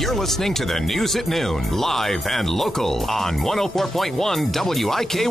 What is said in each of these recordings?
You're listening to the news at noon, live and local on 104.1 WIKY.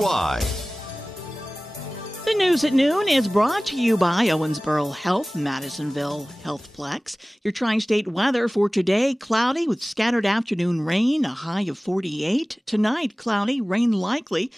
The news at noon is brought to you by Owensboro Health, Madisonville Healthplex. Your tri state weather for today cloudy with scattered afternoon rain, a high of 48. Tonight, cloudy, rain likely.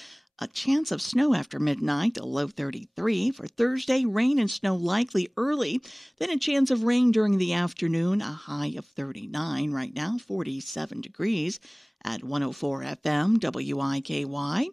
A chance of snow after midnight, a low 33. For Thursday, rain and snow likely early, then a chance of rain during the afternoon, a high of 39. Right now, 47 degrees at 104 FM WIKY.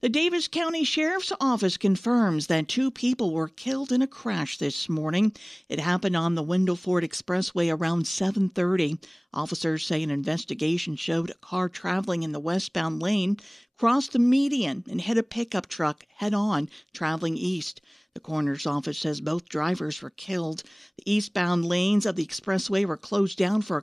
The Daviess County Sheriff's Office confirms that two people were killed in a crash this morning. It happened on the Wendell Ford Expressway around 7:30. Officers say an investigation showed a car traveling in the westbound lane crossed the median and hit a pickup truck head on traveling east. The coroner's office says both drivers were killed. The eastbound lanes of the expressway were closed down for a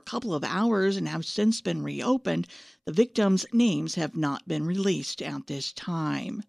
couple of hours and have since been reopened. The victims' names have not been released at this time.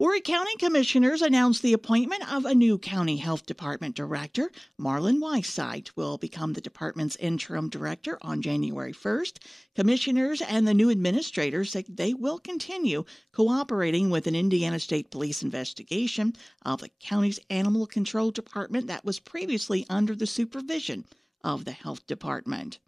Horry County Commissioners announced the appointment of a new County Health Department Director. Marlon Weissite will become the department's interim director on January 1st. Commissioners and the new administrator say they will continue cooperating with an Indiana State Police investigation of the county's animal control department that was previously under the supervision of the health department.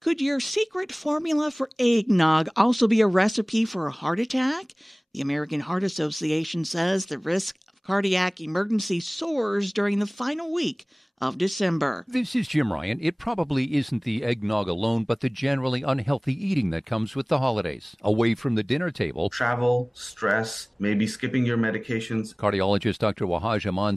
Could your secret formula for eggnog also be a recipe for a heart attack? The American Heart Association says the risk of cardiac emergency soars during the final week of December. This is Jim Ryan. It probably isn't the eggnog alone, but the generally unhealthy eating that comes with the holidays. Away from the dinner table, travel, stress, maybe skipping your medications. Cardiologist Dr. Wahaj Aman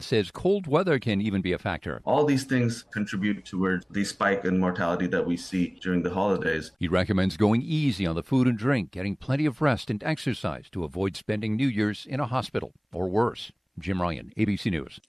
says cold weather can even be a factor. All these things contribute towards the spike in mortality that we see during the holidays. He recommends going easy on the food and drink, getting plenty of rest and exercise to avoid spending New Year's in a hospital or worse. Jim Ryan, ABC News.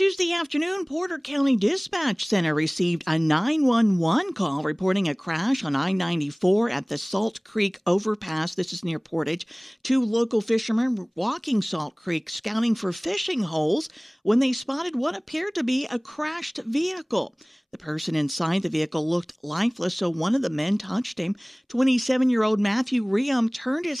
Tuesday afternoon, Porter County Dispatch Center received a 911 call reporting a crash on I 94 at the Salt Creek overpass. This is near Portage. Two local fishermen were walking Salt Creek scouting for fishing holes when they spotted what appeared to be a crashed vehicle. The person inside the vehicle looked lifeless, so one of the men touched him. 27 year old Matthew Riam turned his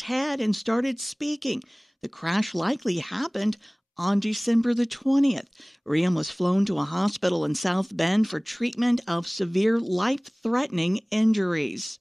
head and started speaking. The crash likely happened on December the 20th. Riam was flown to a hospital in South Bend for treatment of severe life threatening injuries.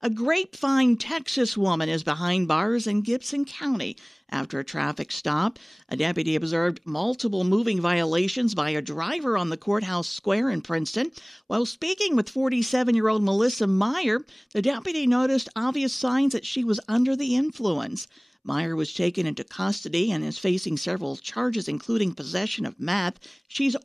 A Grapevine, Texas woman is behind bars in Gibson County after a traffic stop. A deputy observed multiple moving violations by a driver on the courthouse square in Princeton. While speaking with 47 year old Melissa Meyer, the deputy noticed obvious signs that she was under the influence. Meyer was taken into custody and is facing several charges, including possession of meth. She's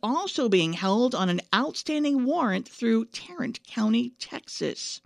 also being held on an outstanding warrant through Tarrant County, Texas.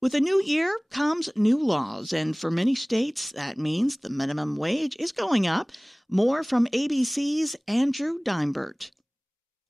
With a new year comes new laws, and for many states, that means the minimum wage is going up. More from ABC's Andrew Dymburt.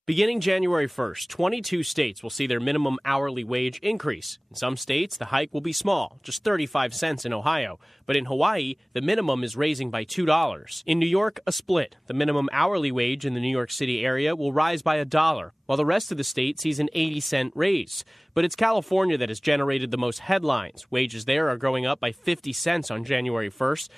Beginning January 1st, 22 states will see their minimum hourly wage increase. In some states, the hike will be small, just 35 cents in Ohio. But in Hawaii, the minimum is raising by $2. In New York, a split. The minimum hourly wage in the New York City area will rise by a dollar, while the rest of the state sees an 80 cent raise. But it's California that has generated the most headlines. Wages there are going up by 50 cents on January 1st.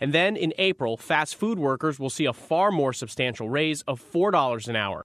And then in April, fast food workers will see a far more substantial raise of $4 an hour.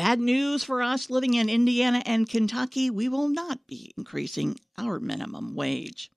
Bad news for us living in Indiana and Kentucky. We will not be increasing our minimum wage.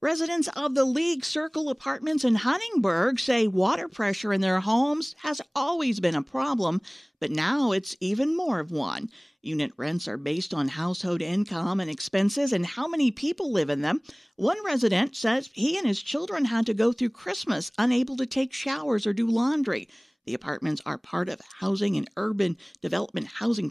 Residents of the League Circle apartments in Huntingburg say water pressure in their homes has always been a problem, but now it's even more of one. Unit rents are based on household income and expenses and how many people live in them. One resident says he and his children had to go through Christmas unable to take showers or do laundry. The apartments are part of housing and urban development housing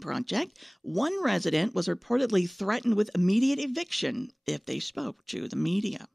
project. One resident was reportedly threatened with immediate eviction if they spoke to the media.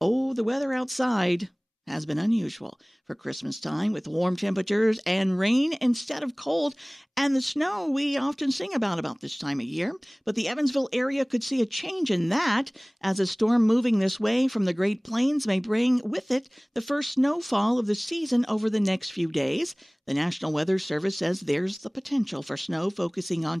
Oh, the weather outside. Has been unusual for Christmas time with warm temperatures and rain instead of cold and the snow we often sing about about this time of year. But the Evansville area could see a change in that as a storm moving this way from the Great Plains may bring with it the first snowfall of the season over the next few days. The National Weather Service says there's the potential for snow focusing on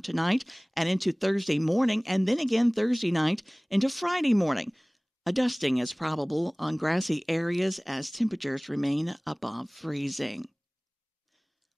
tonight and into Thursday morning and then again Thursday night into Friday morning. A dusting is probable on grassy areas as temperatures remain above freezing.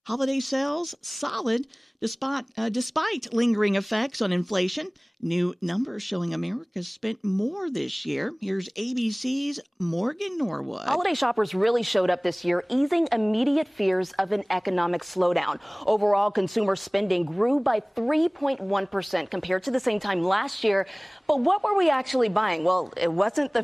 Holiday sales solid despite, uh, despite lingering effects on inflation. New numbers showing America spent more this year. Here's ABC's Morgan Norwood. Holiday shoppers really showed up this year, easing immediate fears of an economic slowdown. Overall, consumer spending grew by 3.1% compared to the same time last year. But what were we actually buying? Well, it wasn't the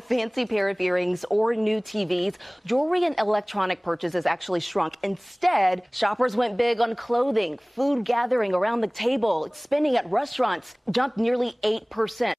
fancy pair of earrings or new TVs. Jewelry and electronic purchases actually shrunk. Instead, shoppers went big on clothing, food, gathering around the table, spending at restaurants jumped nearly 8%.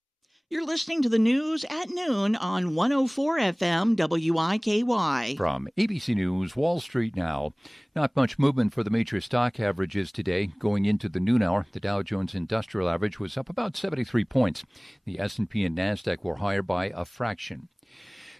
You're listening to the news at noon on 104 FM WIKY. From ABC News, Wall Street now. Not much movement for the major stock averages today. Going into the noon hour, the Dow Jones Industrial Average was up about 73 points. The S&P and Nasdaq were higher by a fraction.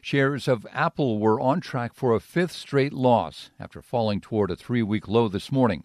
Shares of Apple were on track for a fifth straight loss after falling toward a three-week low this morning.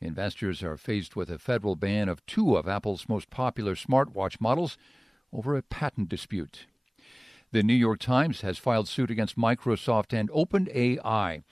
Investors are faced with a federal ban of two of Apple's most popular smartwatch models over a patent dispute. The New York Times has filed suit against Microsoft and OpenAI.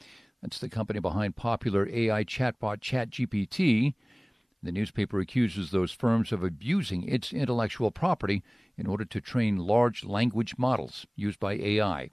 That's the company behind popular AI chatbot ChatGPT. The newspaper accuses those firms of abusing its intellectual property in order to train large language models used by AI.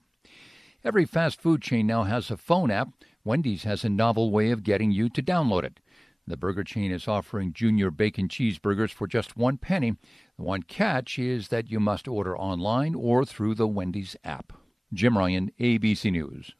Every fast food chain now has a phone app. Wendy's has a novel way of getting you to download it. The burger chain is offering junior bacon cheeseburgers for just one penny. The one catch is that you must order online or through the Wendy's app. Jim Ryan, ABC News.